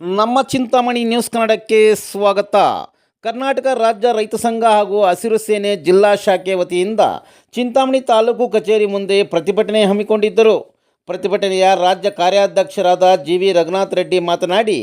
ನಮ್ಮ ಚಿಂತಾಮಣಿ ನ್ಯೂಸ್ ಕನ್ನಡಕ್ಕೆ ಸ್ವಾಗತ. ಕರ್ನಾಟಕ ರಾಜ್ಯ ರೈತ ಸಂಘ ಹಾಗೂ ಹಸಿರು ಸೇನೆ ಜಿಲ್ಲಾ ಶಾಖೆ ವತಿಯಿಂದ ಚಿಂತಾಮಣಿ ತಾಲೂಕು ಕಚೇರಿ ಮುಂದೆ ಪ್ರತಿಭಟನೆ ಹಮ್ಮಿಕೊಂಡಿದ್ದರು. ಪ್ರತಿಭಟನೆಯ ರಾಜ್ಯ ಕಾರ್ಯಾಧ್ಯಕ್ಷರಾದ ಜಿ ವಿ ರಘುನಾಥ್ ರೆಡ್ಡಿ ಮಾತನಾಡಿ,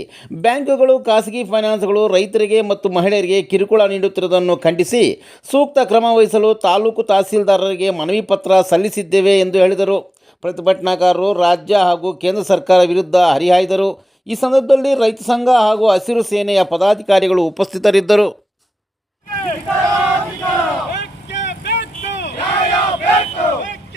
ಬ್ಯಾಂಕುಗಳು, ಖಾಸಗಿ ಫೈನಾನ್ಸ್ಗಳು ರೈತರಿಗೆ ಮತ್ತು ಮಹಿಳೆಯರಿಗೆ ಕಿರುಕುಳ ನೀಡುತ್ತಿರುವುದನ್ನು ಖಂಡಿಸಿ ಸೂಕ್ತ ಕ್ರಮ ವಹಿಸಲು ತಾಲೂಕು ತಹಸೀಲ್ದಾರರಿಗೆ ಮನವಿ ಪತ್ರ ಸಲ್ಲಿಸಿದ್ದೇವೆ ಎಂದು ಹೇಳಿದರು. ಪ್ರತಿಭಟನಾಕಾರರು ರಾಜ್ಯ ಹಾಗೂ ಕೇಂದ್ರ ಸರ್ಕಾರ ವಿರುದ್ಧ ಹರಿಹಾಯ್ದರು. ಈ ಸಂದರ್ಭದಲ್ಲಿ ರೈತ ಸಂಘ ಹಾಗೂ ಹಸಿರು ಸೇನೆಯ ಪದಾಧಿಕಾರಿಗಳು ಉಪಸ್ಥಿತರಿದ್ದರು.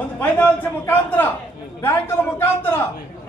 ಒಂದು ಫೈನಾನ್ಸ್ ಮುಖಾಂತರ, ಬ್ಯಾಂಕಿನ ಮುಖಾಂತರ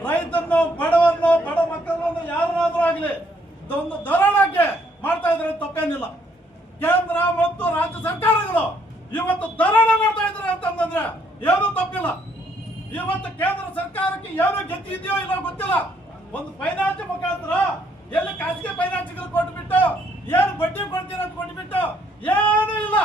ರೈತನ್ನು ಬಡವನ್ನು ಬಡ ಮಕ್ಕಳನ್ನು ಯಾರನ್ನಾದ್ರೂ ಆಗಲಿ ಒಂದು ಧೋರಣಕ್ಕೆ ಮಾಡ್ತಾ ಇದ್ರೆ ತಪ್ಪೇನಿಲ್ಲ. ಕೇಂದ್ರ ಮತ್ತು ರಾಜ್ಯ ಸರ್ಕಾರಗಳು ಇವತ್ತು ಧೋರಣ ಮಾಡ್ತಾ ಇದ್ದಾರೆ ಅಂತಂದ್ರೆ ಏನು ತಪ್ಪಿಲ್ಲ. ಇವತ್ತು ಕೇಂದ್ರ ಸರ್ಕಾರಕ್ಕೆ ಏನು ಗತಿ ಇದೆಯೋ ಇಲ್ಲ ಗೊತ್ತಿಲ್ಲ. ಒಂದು ಫೈನಾನ್ಸ್ ಮುಖಾಂತರ ಎಲ್ಲಿ ಖಾಸಗಿ ಫೈನಾನ್ಸ್ಗಳು ಕೊಟ್ಬಿಟ್ಟು, ಏನು ಬಡ್ಡಿ ಕೊಡ್ತೀರ ಅಂತ ಕೊಟ್ಬಿಟ್ಟು, ಏನು ಇಲ್ಲ.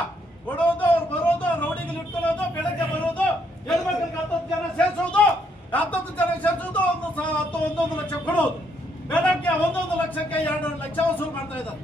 ಕೊಡೋದು, ಅವ್ರು ಬರೋದು, ರೌಡಿಗಳು ಇಟ್ಕೊಳ್ಳೋದು, ಬೆಳಗ್ಗೆ ಬರೋದು, ಹೆಣ್ಮಕ್ಳಿಗೆ ಹತ್ತೊಂದು ಜನ ಸೇರಿಸೋದು ಹತ್ತೊಂದು ಜನ ಸೇರಿಸೋದು, ಒಂದು ಹತ್ತು, ಒಂದೊಂದು ಲಕ್ಷ ಕೊಡೋದು. ಬೆಳಗ್ಗೆ ಒಂದೊಂದು ಲಕ್ಷಕ್ಕೆ ಎರಡು ಲಕ್ಷ ವಸೂಲು ಮಾಡ್ತಾ ಇದ್ದಾರೆ.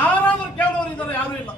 ಯಾರಾದ್ರೂ ಕೇಳೋರು ಇದ್ದಾರೆ, ಯಾರು ಇಲ್ಲ.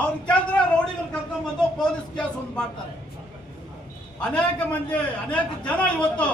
ಅವ್ರು ಕೇಳಿದ್ರೆ ರೌಡಿಗಳು ಕರ್ಕೊಂಡ್ಬಂದು ಪೊಲೀಸ್ ಕೇಸ್ ಒಂದು ಮಾಡ್ತಾರೆ. ಅನೇಕ ಮಂದಿ, ಅನೇಕ ಜನ ಇವತ್ತು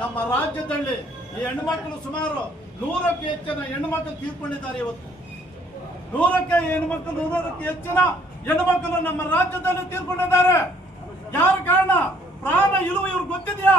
ನಮ್ಮ ರಾಜ್ಯದಲ್ಲಿ ಈ ಹೆಣ್ಮಕ್ಳು ಸುಮಾರು ನೂರಕ್ಕೆ ಹೆಚ್ಚಿನ ಹೆಣ್ಮಕ್ಳು ತೀರ್ಕೊಂಡಿದ್ದಾರೆ ಇವತ್ತು. ನೂರಕ್ಕೆ ಹೆಣ್ಮಕ್ಳು, ನೂರಕ್ಕೆ ಹೆಚ್ಚಿನ ಹೆಣ್ಮಕ್ಳು ನಮ್ಮ ರಾಜ್ಯದಲ್ಲಿ ತೀರ್ಕೊಂಡಿದ್ದಾರೆ. ಯಾರ ಕಾರಣ? ಪ್ರಾಣ ಇರುವ ಇವ್ರಿಗೆ ಗೊತ್ತಿದೆಯಾ?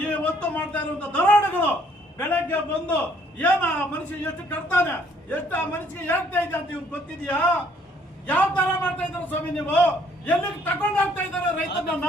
ಈ ಒತ್ತು ಮಾಡ್ತಾ ಇರುವಂತ ದರೋಡೆಗಳು ಬೆಳಗ್ಗೆ ಬಂದು ಏನ ಆ ಮನುಷ್ಯ ಎಷ್ಟು ಕಟ್ತಾನೆ? ಎಷ್ಟು ಆ ಮನುಷ್ಯ ಹೇಳ್ತಾ ಇದೆ ಅಂತ ಇವ್ರಿಗೆ ಗೊತ್ತಿದೆಯಾ? ಯಾವ ತರ ಮಾಡ್ತಾ ಇದ್ದಾರೆ ಸ್ವಾಮಿ ನೀವು? ಎಲ್ಲಿಗೆ ತಗೊಂಡು ಹೋಗ್ತಾ ಇದ್ದಾರೆ ರೈತನನ್ನ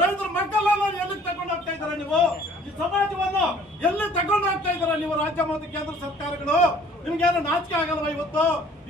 ರೈತರ ಮಕ್ಕಳನ್ನ ಎಲ್ಲಿಗೆ ತಗೊಂಡು ಹೋಗ್ತಾ ಇದ್ದಾರೆ ನೀವು? ಈ ಸಮಾಜವನ್ನು ಎಲ್ಲಿ ತಗೊಂಡು ಹೋಗ್ತಾ ಇದ್ದಾರೆ ನೀವು ರಾಜ್ಯ ಮತ್ತು ಕೇಂದ್ರ ಸರ್ಕಾರಗಳು? ನಿಮ್ಗೇನು ನಾಚಿಕೆ ಆಗಲ್ವಾ ಇವತ್ತು?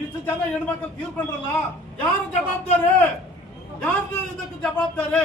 ಇಷ್ಟು ಜನ ಹೆಣ್ಮಕ್ಳು ತೀರ್ಕೊಂಡ್ರಲ್ಲ? ಯಾರು ಜವಾಬ್ದಾರಿ? ಯಾರು ಇದಕ್ಕೆ ಜವಾಬ್ದಾರಿ?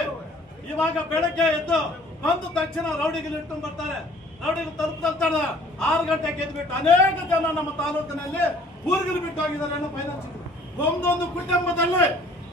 ಇವಾಗ ಬೆಳಗ್ಗೆ ಎದ್ದು ಬಂದ ತಕ್ಷಣ ರೌಡಿಗಳು ಇಟ್ಕೊಂಡು ಬರ್ತಾರೆ. ರೌಡಿಗಳು ತಲುಪ್ತಾರೆ ಆರು ಗಂಟೆಗೆ ಎದ್ಬಿಟ್ಟು ಅನೇಕ ಜನ ನಮ್ಮ ತಾಲೂಕಿನಲ್ಲಿ ಊರುಗಳು ಬಿಟ್ಟು ಹೋಗಿದ್ದಾರೆ ಫೈನಾನ್ಸ್ ಒಂದೊಂದು ಕುಟುಂಬದಲ್ಲಿ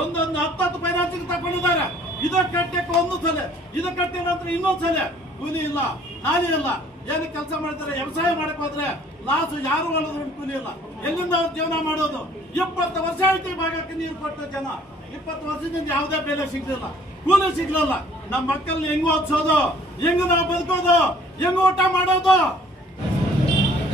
ಒಂದೊಂದು ಹತ್ತತ್ತು ಫೈನಾನ್ಸ್ ತಗೊಂಡಿದ್ದಾರೆ ಇದು ಕಟ್ಟಕ್ಕೆ ಒಂದು ಸಲೆ, ಇದು ಕಟ್ಟಿದ ನಂತರ ಇನ್ನೊಂದು ಸಲ. ಕೂಲಿ ಇಲ್ಲ ನಾಲಿ ಇಲ್ಲ. ಏನು ಕೆಲಸ ಮಾಡ್ತಾರೆ, ವ್ಯವಸಾಯ ಮಾಡಕ್ ಹೋದ್ರೆ ಲಾಸು ಯಾರು ಒಳದ್ರು ಕೂಲಿ ಇಲ್ಲ. ಎಲ್ಲಿಂದ ಅವ್ರು ಜೀವನ ಮಾಡೋದು? ಇಪ್ಪತ್ತು ವರ್ಷ ಆಯ್ತು ಈ ಭಾಗಕ್ಕೆ ನೀರು ಕೊಟ್ಟ ಜನ. ಇಪ್ಪತ್ತು ವರ್ಷದಿಂದ ಯಾವುದೇ ಬೆಲೆ ಸಿಗ್ಲಿಲ್ಲ. ಕೂಲಿ ಸಿಗ್ಲಿಲ್ಲ. ನಮ್ಮ ಮಕ್ಕಳನ್ನ ಹೆಂಗ್ ಓದಿಸೋದು? ಹೆಂಗ್ ನಾವು ಬದುಕೋದು? ಹೆಂಗ್ ಊಟ ಮಾಡೋದು?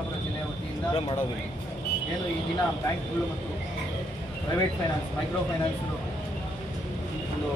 ಚಿಕ್ಕಬಳ್ಳಾಪುರ ಜಿಲ್ಲೆಯ ವತಿಯಿಂದ ಏನು ಈ ದಿನ ಬ್ಯಾಂಕ್ಗಳು ಮತ್ತು ಪ್ರೈವೇಟ್ ಫೈನಾನ್ಸ್ ಮೈಕ್ರೋ ಫೈನಾನ್ಸ್ ಒಂದು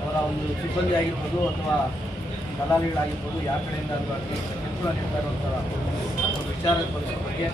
ಅವರ ಒಂದು ಸಿಬ್ಬಂದಿ ಆಗಿರ್ಬೋದು ಅಥವಾ ದಲಾಲಿಗಳಾಗಿರ್ಬೋದು ಯಾರ ಕಡೆಯಿಂದ ಕಿರುಕುಳ ನೀಡ್ತಾ ಇರುವಂಥ ಒಂದು ವಿಚಾರದ ಬಗ್ಗೆ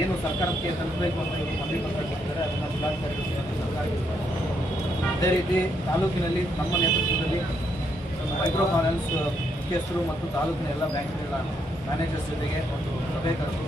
ಏನು ಸರ್ಕಾರಕ್ಕೆ ತಲುಪಬೇಕು ಅಂತ ಇವರು ಮನವಿ ಪತ್ರ ಕೊಟ್ಟಿದ್ದಾರೆ ಅದನ್ನು ಜಿಲ್ಲಾಧಿಕಾರಿಗಳು ಸರ್ಕಾರ ಅದೇ ರೀತಿ ತಾಲೂಕಿನಲ್ಲಿ ನಮ್ಮ ನೇತೃತ್ವದಲ್ಲಿ ಮೈಕ್ರೋ ಫೈನಾನ್ಸ್ ಮುಖ್ಯಸ್ಥರು ಮತ್ತು ತಾಲೂಕಿನ ಎಲ್ಲ ಬ್ಯಾಂಕ್ಗಳ ಮ್ಯಾನೇಜರ್ಸ್ ಜೊತೆಗೆ ಒಂದು ಸಭೆ ಕರೆದು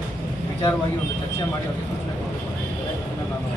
ವಿಚಾರವಾಗಿ ಒಂದು ಚರ್ಚೆ ಮಾಡಿ ಅವರಿಗೆ ಸೂಚನೆ ಕೊಡಬೇಕು ನಾನು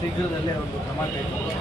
ಶೀಘ್ರದಲ್ಲೇ ಒಂದು ಕ್ರಮ ಕೈಗೊಂಡು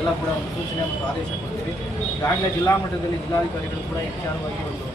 ಎಲ್ಲ ಕೂಡ ಒಂದು ಸೂಚನೆ ಮತ್ತು ಆದೇಶ ಕೊಡ್ತೀವಿ. ಈಗಾಗಲೇ ಜಿಲ್ಲಾ ಮಟ್ಟದಲ್ಲಿ ಜಿಲ್ಲಾಧಿಕಾರಿಗಳು ಕೂಡ ವಿಚಾರವಾಗಿ ಒಂದು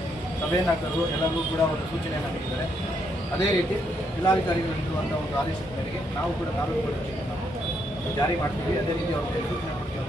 ಸಭೆಯನ್ನು ಕರೆದು ಎಲ್ಲರಿಗೂ ಕೂಡ ಒಂದು ಸೂಚನೆಯನ್ನು ನೀಡಿದ್ದಾರೆ. ಅದೇ ರೀತಿ ಜಿಲ್ಲಾಧಿಕಾರಿಗಳು ನೀಡುವಂಥ ಒಂದು ಆದೇಶದ ಮೇರೆಗೆ ನಾವು ಕೂಡ ತಾಲೂಕು ಜಾರಿ ಮಾಡ್ತೀವಿ. ಅದೇ ರೀತಿ ಅವರು ಸೂಚನೆ ಕೊಡ್ತೀವಿ.